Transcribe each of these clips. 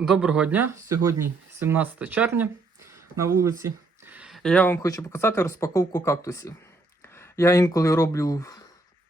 Доброго дня! Сьогодні 17 червня на вулиці. Я вам хочу показати розпаковку кактусів. Я інколи роблю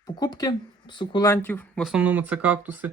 покупки сукулентів, в основному це кактуси.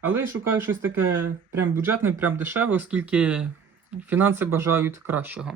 Але я шукаю щось таке прям бюджетне, прям дешеве, оскільки фінанси бажають кращого.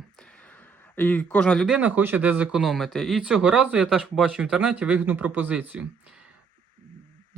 І кожна людина хоче де зекономити. І цього разу я теж побачив в інтернеті вигідну пропозицію.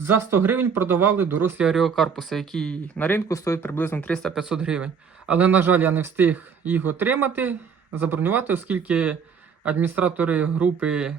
За 100 гривень продавали дорослі аріокарпуси, які на ринку стоять приблизно 300-500 гривень. Але, на жаль, я не встиг їх отримати, забронювати, оскільки адміністратори групи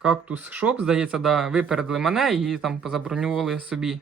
Cactus Shop, здається, да, випередили мене і там позабронювали собі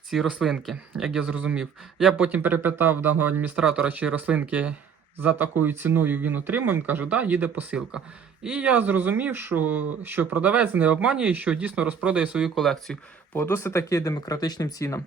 ці рослинки, як я зрозумів. Я потім перепитав даного адміністратора, чи рослинки за такою ціною він отримав. Він каже, да, їде посилка. І я зрозумів, що, що продавець не обманює, що дійсно розпродає свою колекцію по досить таки демократичним цінам.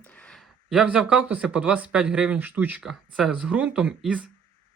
Я взяв кактуси по 25 гривень штучка. Це з ґрунтом і з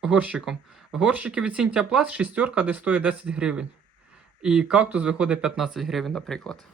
горщиком. Горщики від Cynthia Plus шістерка, де стоїть 10 гривень. І кактус виходить 15 гривень, наприклад.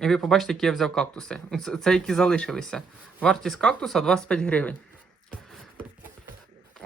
І ви побачите, які я взяв кактуси. Це, це які залишилися. Вартість кактуса 25 гривень.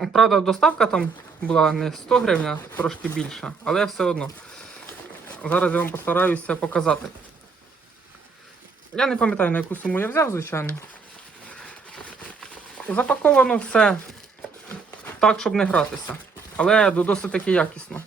Правда, доставка там була не 100 гривень, а трошки більша, але все одно. Зараз я вам постараюся показати. Я не пам'ятаю, на яку суму я взяв, звичайно. Запаковано все так, щоб не гратися. Але досить таки якісно.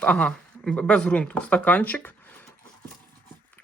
Ага, без ґрунту. Стаканчик.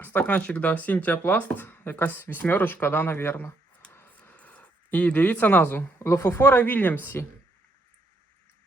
Стаканчик, да, Plast. Якась вісьмерочка, да, навірно. І дивіться назву. Лофофора Вільямсі.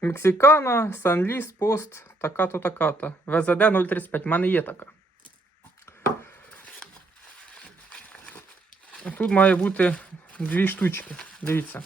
Мексикана, Санліс, Пост, така-то, така-то. ВЗД 035. У мене є така. Тут має бути дві штучки. Дивіться.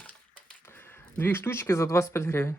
Дві штучки за 25 гривень.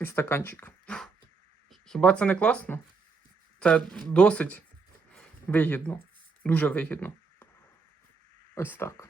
І стаканчик. Хіба це не класно? Це досить вигідно. Дуже вигідно. Ось так.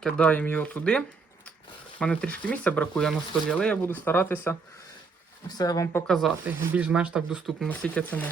Кидаємо його туди. У мене трішки місця бракує на столі, але я буду старатися все вам показати. Більш-менш так доступно, наскільки це можу.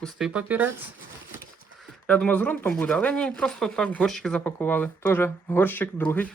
Пустий папірець. Я думаю, з ґрунтом буде, але ні, просто так горщики запакували. Теж горщик другий.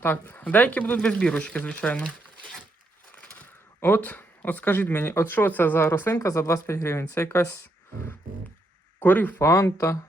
Так, деякі будуть без бірочки, звичайно. От, от скажіть мені, от що це за рослинка за 25 гривень? Це якась коріфанта.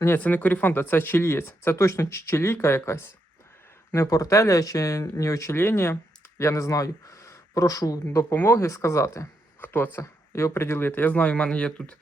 Ні, це не коріфанта, це чилієць. Це точно чилійка якась. Не портеля чи не очеління, я не знаю. Прошу допомоги сказати, хто це, і оприділити. Я знаю, в мене є тут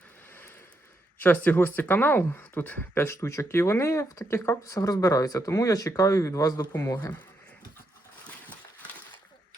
часті гості каналу, тут 5 штучок, і вони в таких кактусах розбираються, тому я чекаю від вас допомоги.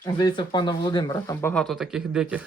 Здається, в пана Володимира там багато таких диких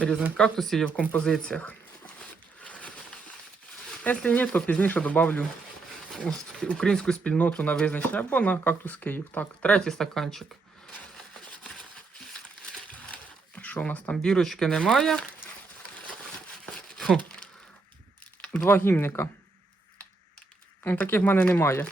різних кактусів є в композиціях. Якщо ні, то пізніше сп- українську спільноту на визначення або на кактус Київ. Так, третій стаканчик. Що у нас там бірочки немає? Фу. Два гімника. Ну, Таких в мене немає.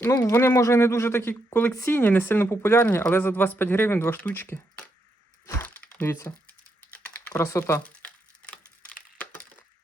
Ну, вони, може, не дуже такі колекційні, не сильно популярні, але за 25 гривень два штучки. Дивіться. Красота.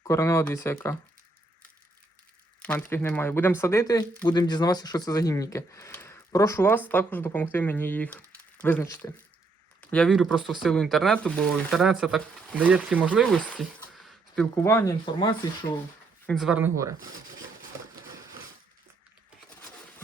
Коренева, дивіться, яка. У немає. Будемо садити, будемо дізнаватися, що це за гімніки. Прошу вас також допомогти мені їх визначити. Я вірю просто в силу інтернету, бо інтернет це так дає такі можливості спілкування, інформації, що він зверне горе.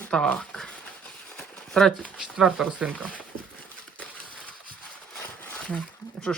Так. Третя, четверта рослинка.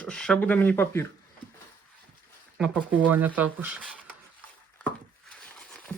Ще буде мені папір. На пакування також.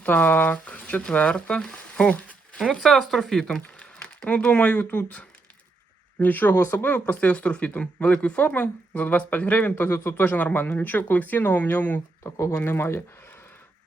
Так, четверта. О, ну це астрофітум. Ну, думаю, тут нічого особливого, простий астрофітум. Великої форми за 25 гривень, то це теж нормально. Нічого колекційного в ньому такого немає.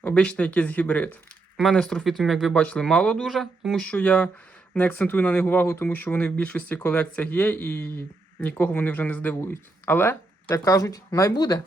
Обичний якийсь гібрид. У мене астрофітум, як ви бачили, мало дуже, тому що я не акцентую на них увагу, тому що вони в більшості колекціях є і нікого вони вже не здивують. Але, як кажуть, найбуде.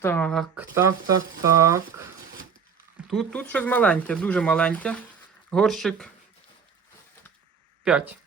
Так, так, так, так. Тут, тут щось маленьке, дуже маленьке. Горщик 5.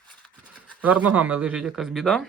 Вер ногами лежить якась біда.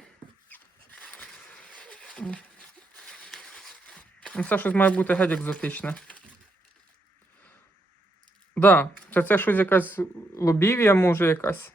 Ну, Це щось має бути геть екзотичне. Да, це, це щось якась лобівія, може якась.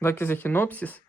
Да, якийсь ехінопсис.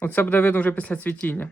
Оце буде видно вже після цвітіння.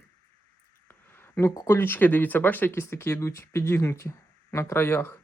Ну, колючки, дивіться, бачите, якісь такі йдуть підігнуті на краях.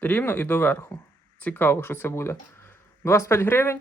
Рівно і доверху. Цікаво, що це буде. 25 гривень.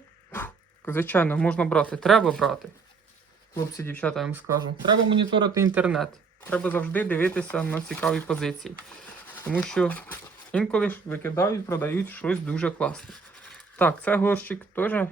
Звичайно, можна брати. Треба брати. Хлопці, дівчата, я вам скажу. Треба моніторити інтернет. Треба завжди дивитися на цікаві позиції. Тому що інколи викидають, продають щось дуже класне. Так, це горщик теж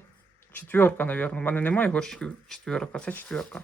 четверка, мабуть. У мене немає горщиків четверка, це четверка.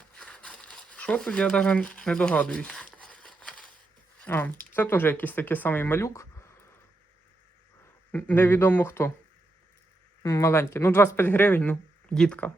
Що тут, я навіть не догадуюсь. А, це теж якийсь такий самий малюк. Невідомо хто. Маленький. Ну, 25 гривень, ну, дітка.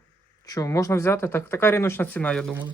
Що, можна взяти? Так, така риночна ціна, я думаю.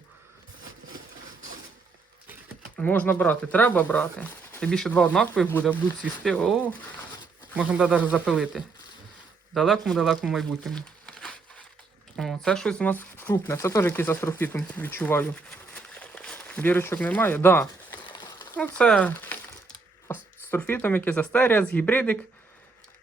Можна брати, треба брати. Тим більше два однакових буде, будуть цвісти. О, можна навіть запилити. Далекому-далекому майбутньому. О, це щось у нас крупне. Це теж якийсь астрофітум відчуваю. Бірочок немає? Да. Ну, це астрофітум, якийсь астеріас, гібридик.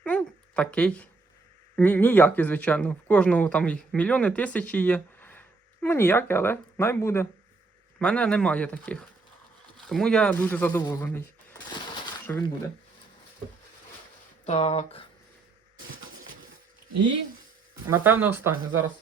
Ну, такий. Ні, ніякий, звичайно. В кожного там і мільйони тисячі є. Ну, ніякий, але най буде. У мене немає таких. Тому я дуже задоволений, що він буде. Так. І, напевно, останнє. Зараз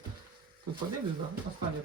тут подивлюсь, остання,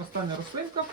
остання рослинка.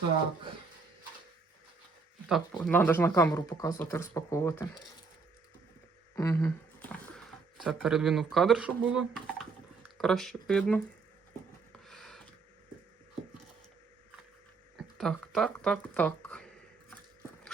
Так. Так, треба ж на камеру показувати, розпаковувати. Угу. Це передвинув кадр, щоб було краще видно. Так, так, так, так.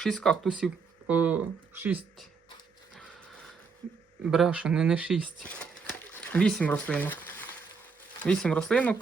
Шість кактусів. По шість. Бреша, не, не шість. Вісім рослинок. Вісім рослинок.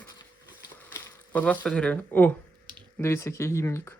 По 25 гривень. О! Дивіться, який гімнік.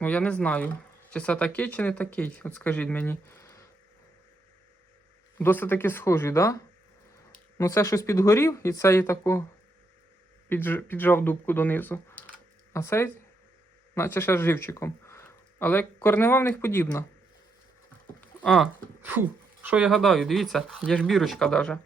Ну, я не знаю, чи це такий, чи не такий. От скажіть мені. Досить таки схожий, так? Да? Ну, це щось підгорів, і це цей тако підж... піджав дубку донизу. А цей, наче ще живчиком. Але корнева в них подібна. А, фу, що я гадаю, дивіться, є ж бірочка даже.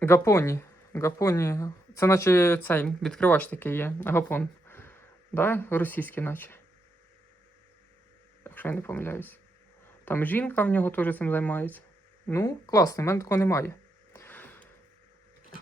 Гапоні. Гапоні. Це наче цей відкривач такий є. Гапон. Да? Російський, наче. Якщо я не помиляюсь. Там жінка в нього теж цим займається. Ну, класно, в мене такого немає.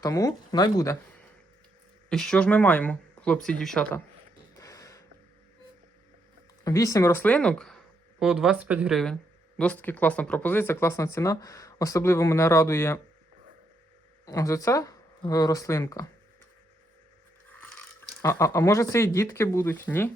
Тому най буде. І що ж ми маємо, хлопці і дівчата? 8 рослинок по 25 гривень. Досить таки класна пропозиція, класна ціна. Особливо мене радує ось оця е, рослинка. А, а, а може це і дітки будуть? Ні?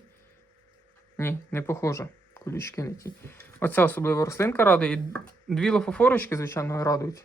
Ні, не похоже. Колючки не ті. Оця особлива рослинка радує. І дві лофофорочки, звичайно, радують.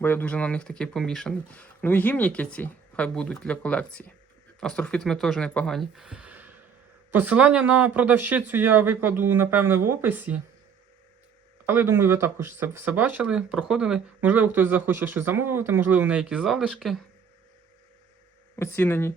Бо я дуже на них такий помішаний. Ну і гімніки ці хай будуть для колекції. Астрофітми теж непогані. Посилання на продавщицю я викладу, напевне, в описі. Але думаю, ви також це все бачили, проходили. Можливо, хтось захоче щось замовити, можливо, в неї якісь залишки оцінені.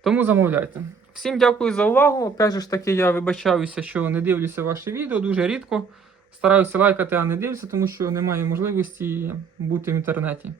Тому замовляйте. Всім дякую за увагу. Опять же ж таки, я вибачаюся, що не дивлюся ваші відео дуже рідко. Стараюся лайкати, а не дивлюся, тому що немає можливості бути в інтернеті.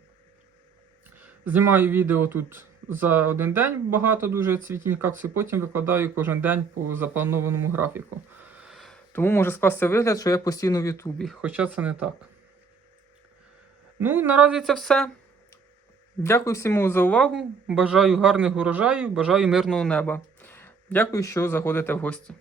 Знімаю відео тут за один день багато дуже цвітінь кактусів, потім викладаю кожен день по запланованому графіку. Тому може скласти вигляд, що я постійно в Ютубі, хоча це не так. Ну, наразі це все. Дякую всім за увагу. Бажаю гарних урожаїв, бажаю мирного неба. Дякую, що заходите в гості.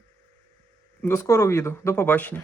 До скорого відео. До побачення.